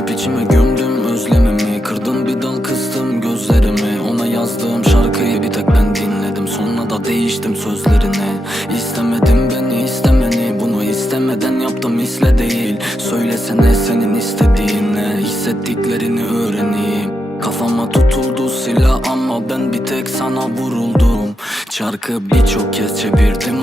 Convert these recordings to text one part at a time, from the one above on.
hep içime gömdüm özlemimi. Kırdım bir dal kıstım gözlerimi. Ona yazdığım şarkıyı bir tek ben dinledim. Sonra da değiştim sözlerini İstemedim beni istemeni. Bunu istemeden yaptım isle değil. Söylesene senin istediğin ne Hissettiklerini öğreneyim. Kafama tutuldu silah ama ben bir tek sana vuruldum. Çarkı birçok kez çevirdim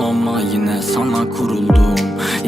ama yine sana kuruldum.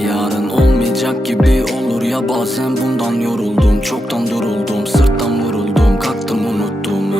Yarın olmayacak gibi olur bazen bundan yoruldum. Çoktan duruldum sırttan vuruldum kalktım unuttum.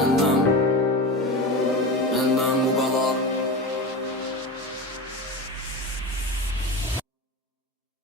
Benden, benden bu kadar.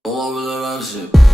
Olabilir her şey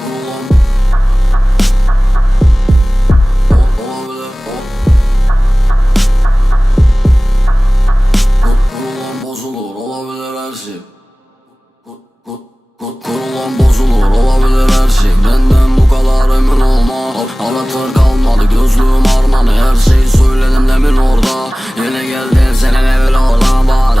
şey Benden bu kadar emin olma. Anahtar kalmadı gözlüğüm armanı. Her şeyi söyledim demin orada. Yine geldin senin evin oradan bari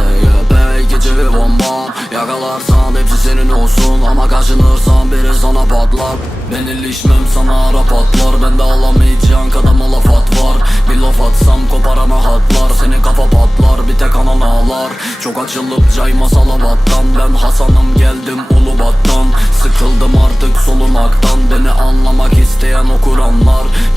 Belki çivi bomba. Yakalarsam hepsi senin olsun. Ama kaçınırsan biri sana patlar. Ben ilişmem sana ara patlar Bende alamayacağın kadama laf at var. Bir laf atsam koparana hatlar. Senin kafa patlar bir tek anan ağlar. Çok açılıp cayma salavattan Ben Hasan'ım geldim Ulubat'tan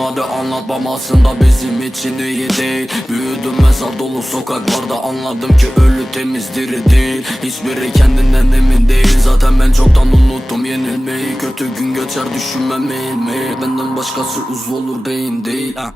bunları anlatmam aslında bizim için iyi değil. Büyüdüm mezar dolu sokaklarda anladım ki ölü temiz diri değil. Hiçbiri kendinden emin değil. Zaten ben çoktan unuttum yenilmeyi. Kötü gün geçer düşünmem eğilmeyi Benden başkası uzvu olur beyin değil. Ha.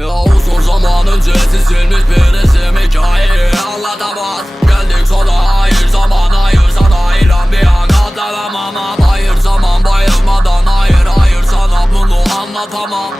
Ya uzun zaman önce çizilmiş bir resim hikayeyi anlatamaz. Geldik sona hayır zaman hayır sana hayran bir an katlanamam ama Hayır zaman bayılmadan hayır hayır sana bunu anlatamam